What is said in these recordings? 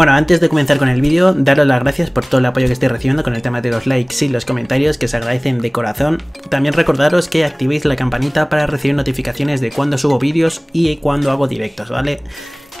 Bueno, antes de comenzar con el vídeo, daros las gracias por todo el apoyo que estoy recibiendo con el tema de los likes y los comentarios que se agradecen de corazón. También recordaros que activéis la campanita para recibir notificaciones de cuando subo vídeos y cuando hago directos, ¿vale?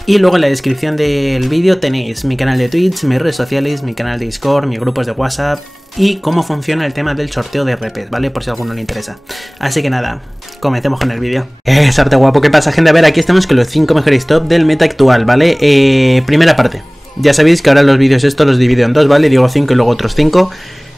Y luego en la descripción del vídeo tenéis mi canal de Twitch, mis redes sociales, mi canal de Discord, mis grupos de WhatsApp y cómo funciona el tema del sorteo de RPs, ¿vale? Por si a alguno le interesa. Así que nada, comencemos con el vídeo. Es arte guapo, ¿qué pasa gente? A ver, aquí estamos con los 5 mejores top del meta actual, ¿vale? Eh, primera parte. Ya sabéis que ahora los vídeos estos los divido en dos, ¿vale? Digo 5 y luego otros 5.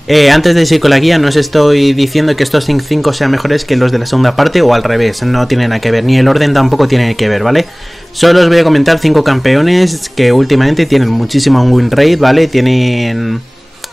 Eh, antes de seguir con la guía, no os estoy diciendo que estos 5 sean mejores que los de la segunda parte o al revés, no tienen nada que ver, ni el orden tampoco tiene que ver, ¿vale? Solo os voy a comentar 5 campeones que últimamente tienen muchísimo win rate, ¿vale? Tienen,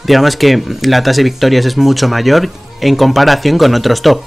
digamos que la tasa de victorias es mucho mayor en comparación con otros top.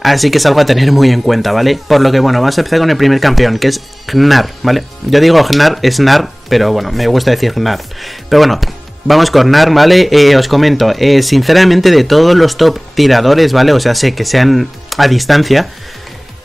Así que es algo a tener muy en cuenta, ¿vale? Por lo que, bueno, vamos a empezar con el primer campeón, que es Gnar, ¿vale? Yo digo Gnar, es Gnar, pero bueno, me gusta decir Gnar. Pero bueno, vamos con Gnar, ¿vale? Eh, os comento, eh, sinceramente de todos los top tiradores, ¿vale? O sea, sé que sean a distancia,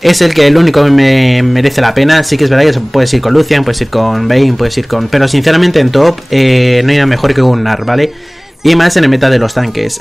es el que el único que me merece la pena. Sí que es verdad que puedes ir con Lucian, puedes ir con Bane, puedes ir con... Pero sinceramente en top eh, no hay nada mejor que un Gnar, ¿vale? Y más en el meta de los tanques.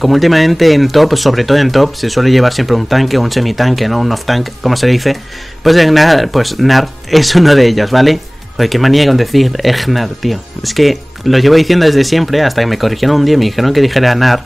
Como últimamente en top, sobre todo en top, se suele llevar siempre un tanque, un semi-tanque, no un off-tank, como se dice. Pues Nar, pues Nar es uno de ellos, ¿vale? Joder, qué manía con decir Egnar, tío. Es que lo llevo diciendo desde siempre, hasta que me corrigieron un día y me dijeron que dijera Nar.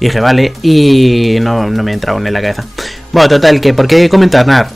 Dije, vale, y no, no me entra aún en la cabeza. Bueno, total, que ¿por qué comentar Nar?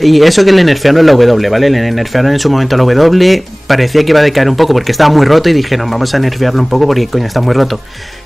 y eso que le nerfearon la W, ¿vale? Le nerfearon en su momento la W, parecía que iba a decaer un poco porque estaba muy roto y dijeron, vamos a nerfearlo un poco porque coño está muy roto.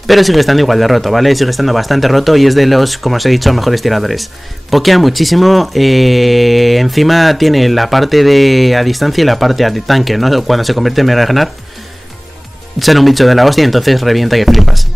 Pero sigue estando igual de roto, ¿vale? Sigue estando bastante roto y es de los, como os he dicho, mejores tiradores. Pokea muchísimo, eh, encima tiene la parte de a distancia y la parte de tanque, ¿no? Cuando se convierte en Mega Gnar, será un bicho de la hostia, entonces revienta que flipas.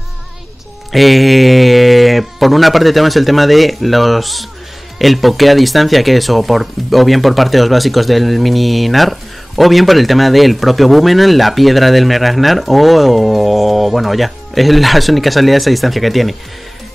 Eh, por una parte tenemos el tema de los el poke a distancia, que es o, o bien por parte de los básicos del mini NAR, o bien por el tema del propio Boomerang, la piedra del Mega NAR, o, bueno, ya, es las únicas salidas a distancia que tiene.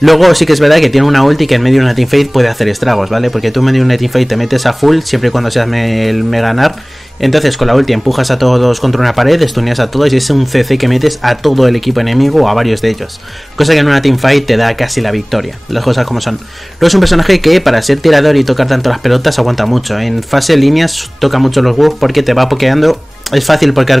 Luego sí que es verdad que tiene una ulti que en medio de una teamfight puede hacer estragos, ¿vale? Porque tú en medio de una teamfight te metes a full siempre y cuando seas el Mega NAR entonces con la ulti empujas a todos contra una pared, estuneas a todos y es un CC que metes a todo el equipo enemigo o a varios de ellos. Cosa que en una teamfight te da casi la victoria, las cosas como son. Luego es un personaje que para ser tirador y tocar tanto las pelotas aguanta mucho. En fase líneas toca mucho los huevos porque te va pokeando es fácil pokear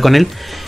con él.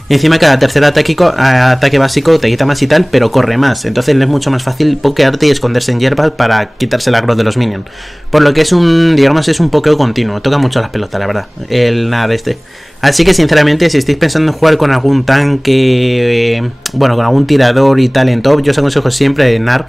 Y encima cada tercer ataque, ataque básico te quita más y tal, pero corre más. Entonces es mucho más fácil pokearte y esconderse en hierbas para quitarse el agro de los minions. Por lo que es un, digamos, es un pokeo continuo. Toca mucho las pelotas, la verdad. El nada este. Así que sinceramente, si estáis pensando en jugar con algún tanque, eh, bueno, con algún tirador y tal en top, yo os aconsejo siempre de NAR.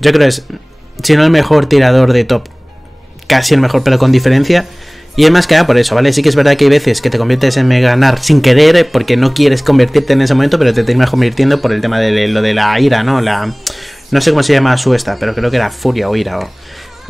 Yo creo que es, si no el mejor tirador de top, casi el mejor, pero con diferencia. Y es más que nada por eso, ¿vale? Sí que es verdad que hay veces que te conviertes en ganar sin querer, porque no quieres convertirte en ese momento, pero te terminas convirtiendo por el tema de lo de la ira, ¿no? La. No sé cómo se llama su esta, pero creo que era furia o ira. O...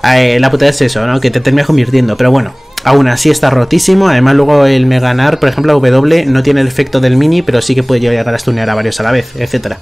Eh, la puta es eso, ¿no? Que te terminas convirtiendo, pero bueno. Aún así está rotísimo. Además, luego el Meganar, por ejemplo, W no tiene el efecto del mini, pero sí que puede llegar a stunear a varios a la vez, etcétera.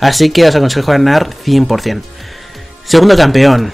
Así que os aconsejo ganar 100%. Segundo campeón.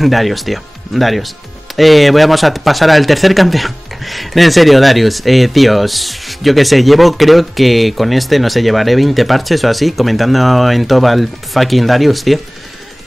Darius, tío. Darius. Eh, vamos a pasar al tercer campeón. en serio, Darius, eh, tíos, yo que sé, llevo, creo que con este, no sé, llevaré 20 parches o así, comentando en todo al fucking Darius, tío.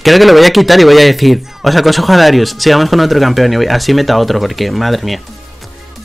Creo que lo voy a quitar y voy a decir, os aconsejo a Darius, sigamos con otro campeón y así meta otro, porque madre mía.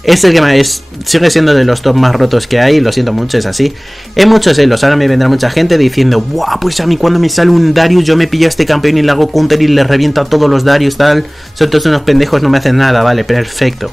Es el que más es, sigue siendo de los top más rotos que hay, lo siento mucho, es así. En muchos celos, ahora me vendrá mucha gente diciendo, ¡buah! Pues a mí cuando me sale un Darius, yo me pillo a este campeón y le hago counter y le reviento a todos los Darius, tal. Son todos unos pendejos, no me hacen nada, vale, perfecto.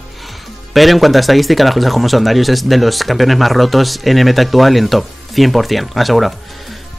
Pero en cuanto a estadística, las cosas como son, Darius es de los campeones más rotos en el meta actual en top, 100%, asegurado.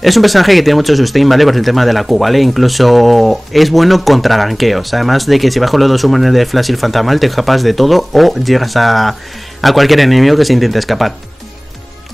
Es un personaje que tiene mucho sustain, ¿vale? Por el tema de la Q, ¿vale? Incluso es bueno contra ganqueos. Además de que si bajo los dos summones de Flash y el Fantamal, te escapas de todo o llegas a, a cualquier enemigo que se intente escapar.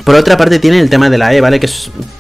Por otra parte tiene el tema de la E, ¿vale? Que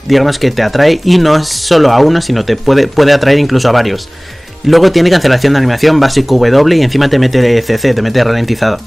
digamos que te atrae y no es solo a uno, sino te puede, puede atraer incluso a varios. Luego tiene cancelación de animación básico W y encima te mete CC, te mete ralentizado.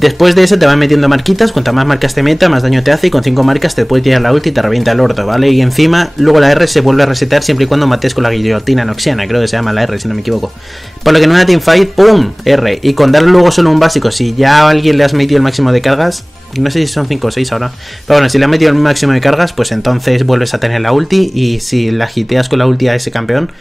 Después de eso te van metiendo marquitas, cuanto más marcas te meta, más daño te hace y con 5 marcas te puede tirar la ulti y te revienta el orto, ¿vale? Y encima, luego la R se vuelve a resetear siempre y cuando mates con la guillotina noxiana, creo que se llama la R si no me equivoco. Por lo que en una teamfight, ¡pum! R. Y con darle luego solo un básico, si ya a alguien le has metido el máximo de cargas, No sé si son 5 o 6 ahora. Pero bueno, si le han metido el máximo de cargas, pues entonces vuelves a tener la ulti. Y si la hiteas con la ulti a ese campeón,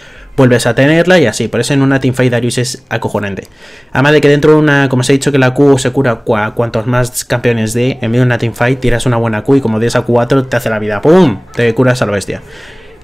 vuelves a tenerla y así. Por eso en una teamfight Darius es acojonante. Además de que dentro de una, como se ha dicho, que la Q se cura cuantos más campeones de, en medio de una teamfight tiras una buena Q y como des a 4 te hace la vida. ¡Pum! Te curas a la bestia.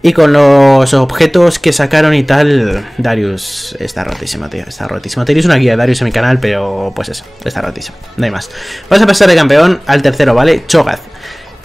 Y con los objetos que sacaron y tal, Darius está rotísimo, tío. Está rotísimo. Tenéis una guía de Darius en mi canal, pero pues eso, está rotísimo. No hay más. Vamos a pasar de campeón al tercero, ¿vale? Cho'Gath.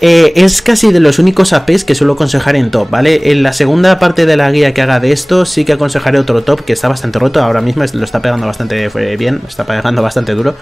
Eh, es casi de los únicos APs que suelo aconsejar en top, ¿vale? En la segunda parte de la guía que haga de esto, sí que aconsejaré otro top que está bastante roto. Ahora mismo lo está pegando bastante eh, bien, está pegando bastante duro.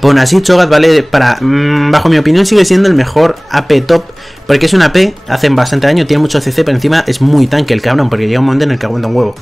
Pues así Cho'Gath, ¿vale? Para, mm, bajo mi opinión sigue siendo el mejor AP top Porque es un AP, hacen bastante daño, tiene mucho CC Pero encima es muy tanque el cabrón Porque llega un momento en el que aguanta un huevo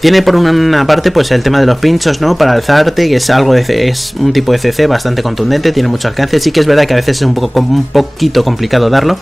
tiene por una parte pues el tema de los pinchos, ¿no? Para alzarte, que es algo de es un tipo de CC bastante contundente, tiene mucho alcance. Sí que es verdad que a veces es un poco un poquito complicado darlo,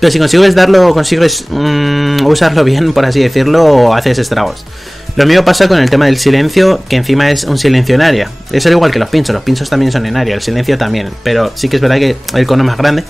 pero si consigues darlo, consigues mm, usarlo bien, por así decirlo, haces estragos. Lo mismo pasa con el tema del silencio, que encima es un silencio en área. Es al igual que los pinchos, los pinchos también son en área, el silencio también, pero sí que es verdad que el cono más grande.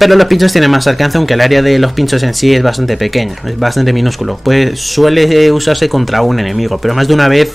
Pero los pinchos tienen más alcance, aunque el área de los pinchos en sí es bastante pequeña, es bastante minúsculo. Pues suele usarse contra un enemigo, pero más de una vez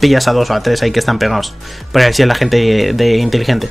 pillas a dos o a tres ahí que están pegados. Por así la gente de inteligente.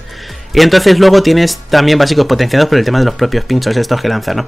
Y entonces luego tienes también básicos potenciados por el tema de los propios pinchos estos que lanzan, ¿no?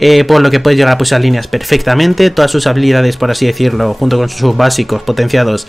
Eh, por lo que puedes llegar a pulsar líneas perfectamente. Todas sus habilidades, por así decirlo, junto con sus básicos potenciados,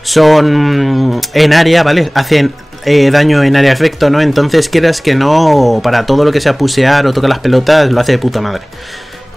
son en área, ¿vale? Hacen eh, daño en área efecto, ¿no? Entonces quieras que no, para todo lo que sea pusear o tocar las pelotas, lo hace de puta madre.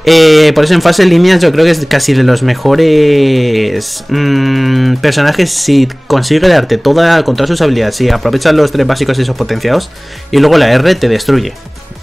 Eh, por eso en fase líneas yo creo que es casi de los mejores mm, personajes si consigue darte toda, con todas sus habilidades, si aprovechas los tres básicos y esos potenciados y luego la R te destruye.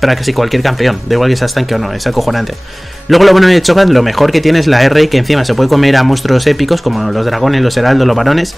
Para casi cualquier campeón, da igual que seas tanque o no, es acojonante. Luego lo bueno de Cho'Gath, lo mejor que tiene es la R que encima se puede comer a monstruos épicos como los dragones, los heraldos, los varones.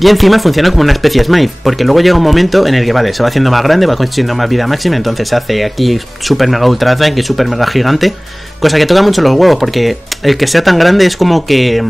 Y encima funciona como una especie de smite, porque luego llega un momento en el que, vale, se va haciendo más grande, va consiguiendo más vida máxima, entonces se hace aquí super mega ultra tank y super mega gigante. Cosa que toca mucho los huevos, porque el que sea tan grande es como que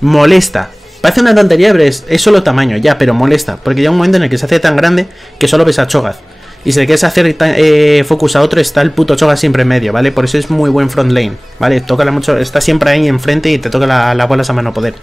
molesta. Parece una tontería, pero es, solo tamaño, ya, pero molesta. Porque llega un momento en el que se hace tan grande que solo ves a Cho'Gath. Y si le quieres hacer eh, focus a otro, está el puto Cho'Gath siempre en medio, ¿vale? Por eso es muy buen front lane, ¿vale? Toca mucho, está siempre ahí enfrente y te toca las la bolas a mano poder.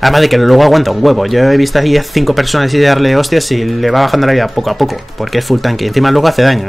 Además de que luego aguanta un huevo. Yo he visto ahí a cinco personas y darle hostias y le va bajando la vida poco a poco. Porque es full tanque. Y encima luego hace daño.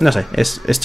no sé, es, es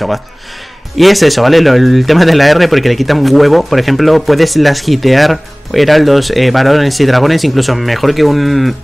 Y es eso, ¿vale? el tema de la R porque le quita un huevo. Por ejemplo, puedes las hitear heraldos, eh, varones y dragones incluso mejor que un,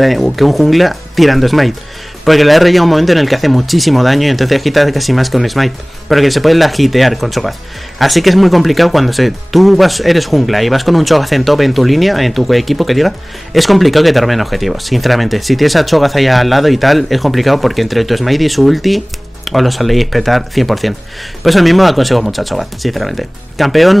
que un jungla tirando smite. Porque la R llega un momento en el que hace muchísimo daño y entonces quita casi más que un smite. Pero que se puede lagitear con Cho'Gath. Así que es muy complicado cuando se, tú vas, eres jungla y vas con un Cho'Gath en top en tu línea, en tu equipo que diga. Es complicado que te armen objetivos, sinceramente. Si tienes a Cho'Gath ahí al lado y tal, es complicado porque entre tu smite y su ulti os lo saléis petar 100%. Pues el mismo aconsejo mucho a Cho'Gath, sinceramente. Campeón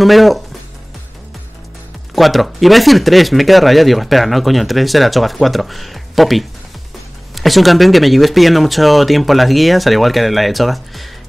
número 4. Iba a decir 3, me queda rayado. Digo, espera, no, coño, 3 era Cho'Gath, 4. Poppy. Es un campeón que me llevo pidiendo mucho tiempo las guías, al igual que la de Cho'Gath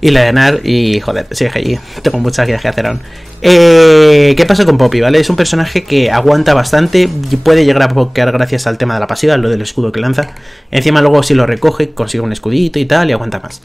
y la de Nar. Y joder, sí, allí. Tengo muchas guías que hacer aún. Eh, ¿Qué pasa con Poppy? ¿Vale? Es un personaje que aguanta bastante y puede llegar a pokear gracias al tema de la pasiva, lo del escudo que lanza. Encima, luego, si lo recoge, consigue un escudito y tal, y aguanta más.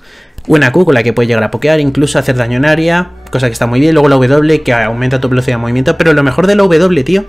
Una Q con la que puede llegar a pokear, incluso hacer daño en área, cosa que está muy bien. Luego la W que aumenta tu velocidad de movimiento. Pero lo mejor de la W, tío,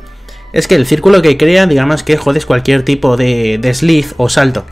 es que el círculo que crea, digamos que jodes cualquier tipo de, de o salto.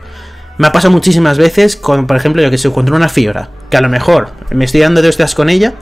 Me ha pasado muchísimas veces con, por ejemplo, yo que se encontró una Fiora, que a lo mejor me estoy dando de hostias con ella,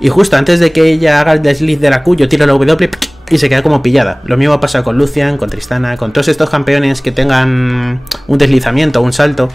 y justo antes de que ella haga el desliz de la Q, yo tiro la W y se queda como pillada. Lo mismo pasa con Lucian, con Tristana, con todos estos campeones que tengan un deslizamiento, un salto.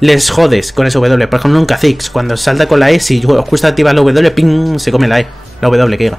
Les jodes con ese W. Por ejemplo, un Kha'Zix, cuando salta con la E, si justo activa la W, ping, se come la E, la W que diga.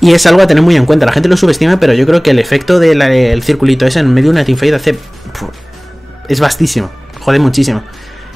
Y es algo a tener muy en cuenta. La gente lo subestima, pero yo creo que el efecto del circulito ese en medio de una teamfight hace. es vastísimo jode muchísimo.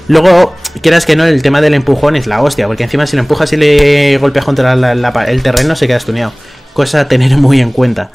Luego, quieras que no, el tema del empujón es la hostia, porque encima si lo empujas y le golpeas contra el terreno se queda estuneado. Cosa a tener muy en cuenta.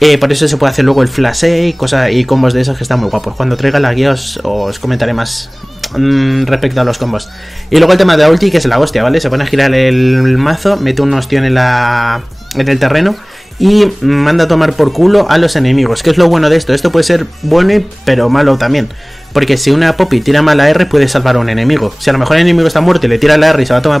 Eh, por eso se puede hacer luego el flash y cosa, y combos de esos que están muy guapos. Cuando traiga la guía os, comentaré más mm, respecto a los combos. Y luego el tema de la ulti, que es la hostia, ¿vale? Se pone a girar el, mazo, mete un ostión en, la, en el terreno y manda a tomar por culo a los enemigos. ¿Qué es lo bueno de esto? Esto puede ser bueno pero malo también. Porque si una Poppy tira mal la R puede salvar a un enemigo. Si a lo mejor el enemigo está muerto y le tira la R y se va a tomar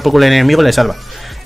por culo el enemigo, le salva.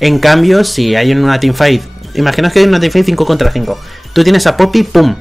En cambio, si hay una teamfight, imaginaos que hay una teamfight 5 contra 5. Tú tienes a Poppy, ¡pum!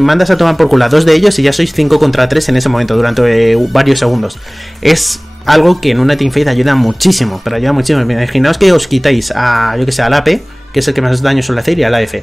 mandas a tomar por culo a dos de ellos y ya sois 5 contra 3 en ese momento, durante eh, varios segundos. Es algo que en una teamfight ayuda muchísimo, pero ayuda muchísimo. Imaginaos que os quitáis a, yo que sé, al AP, que es el que más daño suele hacer, y al AF.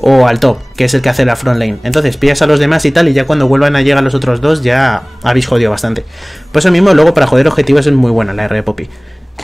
O al top, que es el que hace la front lane. Entonces pillas a los demás y tal, y ya cuando vuelvan a llegar los otros dos, ya habéis jodido bastante. Pues eso mismo, luego para joder objetivos es muy buena la R de Poppy.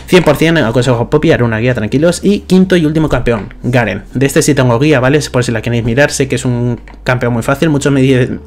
100% aconsejo a Poppy, haré una guía tranquilos. Y quinto y último campeón, Garen. De este sí tengo guía, ¿vale? Por si la queréis mirar, sé que es un campeón muy fácil. Muchos me dicen.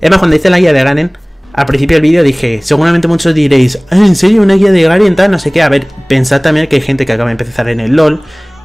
Es más, cuando hice la guía de Garen, al principio del vídeo dije, seguramente muchos diréis, ah, ¿en serio una guía de Garen tal? No sé qué. A ver, pensad también que hay gente que acaba de empezar en el LOL,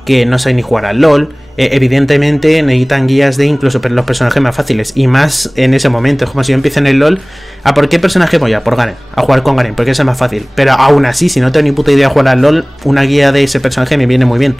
que no sabe ni jugar al LOL. Eh, evidentemente necesitan guías de incluso los personajes más fáciles. Y más en ese momento. Es como si yo empiezo en el LOL. ¿A por qué personaje voy a? Por Garen. A jugar con Garen. Porque es el más fácil. Pero aún así, si no tengo ni puta idea de jugar al LOL, una guía de ese personaje me viene muy bien.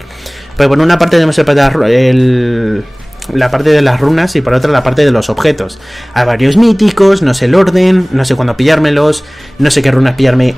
Pues por una parte tenemos el, la parte de las runas y por otra la parte de los objetos. Hay varios míticos, no sé el orden, no sé cuándo pillármelos, no sé qué runas pillarme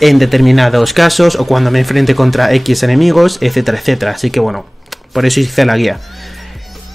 en determinados casos o cuando me enfrente contra X enemigos, etcétera, etcétera. Así que bueno, por eso hice la guía.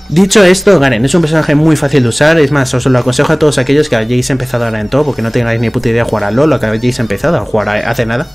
Dicho esto, Garen es un personaje muy fácil de usar, es más, os lo aconsejo a todos aquellos que hayáis empezado ahora en todo, porque no tengáis ni puta idea de jugar a LoL, que hayáis empezado a jugar hace nada.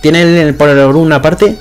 Tiene por una parte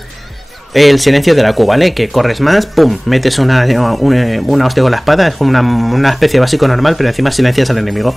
el silencio de la Q, ¿vale? Que corres más, pum, metes una, una, hostia con la espada, es como una, una especie básico normal, pero encima silencias al enemigo.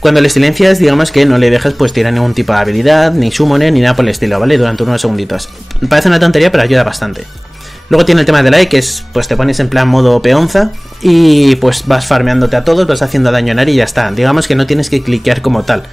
Cuando le silencias, digamos que no le dejas pues tirar ningún tipo de habilidad, ni summoner, ni nada por el estilo, ¿vale? Durante unos segunditos. Parece una tontería, pero ayuda bastante. Luego tiene el tema de la E, que es, pues te pones en plan modo peonza y pues vas farmeándote a todos, vas haciendo daño en área y ya está. Digamos que no tienes que cliquear como tal.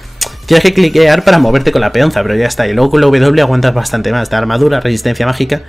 Tienes que cliquear para moverte con la peonza, pero ya está. Y luego con la W aguantas bastante más. De armadura, resistencia mágica.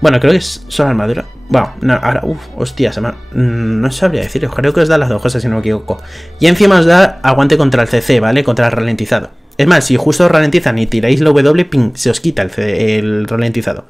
Bueno, creo que es solo armadura. Bueno, no, ahora, uff, hostia, se me... Mm, no sabría deciros. Creo que os da las dos cosas si no me equivoco. Y encima os da aguante contra el CC, ¿vale? Contra el ralentizado. Es más, si justo ralentizan y tiráis la W, ping, se os quita el, el, ralentizado.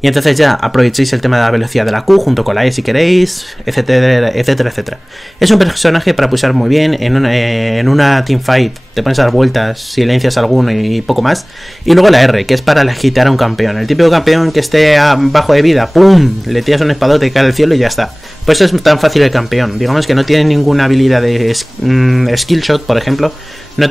Y entonces ya aprovechéis el tema de la velocidad de la Q junto con la E si queréis, etcétera, etcétera, etcétera. Es un personaje para pulsar muy bien en una, en una teamfight. Te pones a dar vueltas, silencias alguno y poco más. Y luego la R, que es para agitar a un campeón. El típico campeón que esté bajo de vida, ¡pum! Le tiras un espadote, cae al cielo y ya está. Pues es tan fácil el campeón. Digamos que no tiene ninguna habilidad de mm, skill shot, por ejemplo no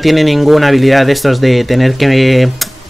tiene ninguna habilidad de estos de tener que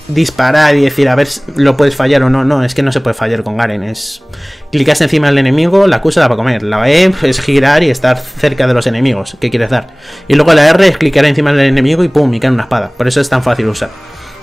disparar y decir a ver si lo puedes fallar o no. No, es que no se puede fallar con Garen. Es clicas encima del enemigo, la Q se la va a comer. La E es girar y estar cerca de los enemigos que quieres dar. Y luego la R es clicar encima del enemigo y pum, y cae una espada. Por eso es tan fácil usar.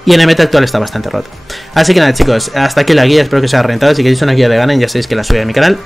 Y en el meta actual está bastante roto. Así que nada, chicos, hasta aquí la guía. Espero que os haya rentado. Si queréis una guía de Garen, ya sabéis que la subí a mi canal.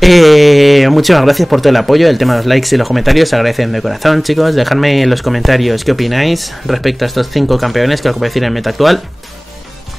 Eh, muchísimas gracias por todo el apoyo, el tema de los likes y los comentarios, se agradecen de corazón chicos, dejadme en los comentarios qué opináis respecto a estos 5 campeones que decir en meta actual.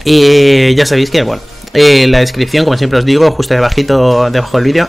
Y ya sabéis que, bueno, en eh, la descripción, como siempre os digo, justo debajito, debajo del vídeo,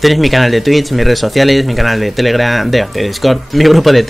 tenéis mi canal de Twitch, mis redes sociales, mi canal de Telegram, de, Discord, mi grupo de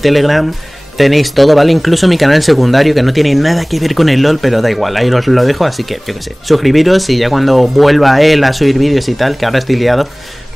Telegram, tenéis todo, ¿vale? Incluso mi canal secundario que no tiene nada que ver con el LOL, pero da igual, ahí os lo dejo, así que yo qué sé, suscribiros y ya cuando vuelva él a subir vídeos y tal, que ahora estoy liado,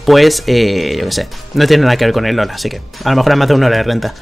pues eh, yo qué sé, no tiene nada que ver con el LOL, así que a lo mejor a más de una hora de renta.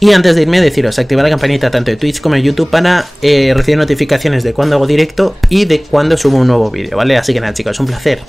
Y antes de irme, deciros, activar la campanita tanto de Twitch como de YouTube para eh, recibir notificaciones de cuando hago directo y de cuando subo un nuevo vídeo, ¿vale? Así que nada, chicos, un placer.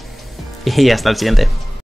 Y hasta el siguiente.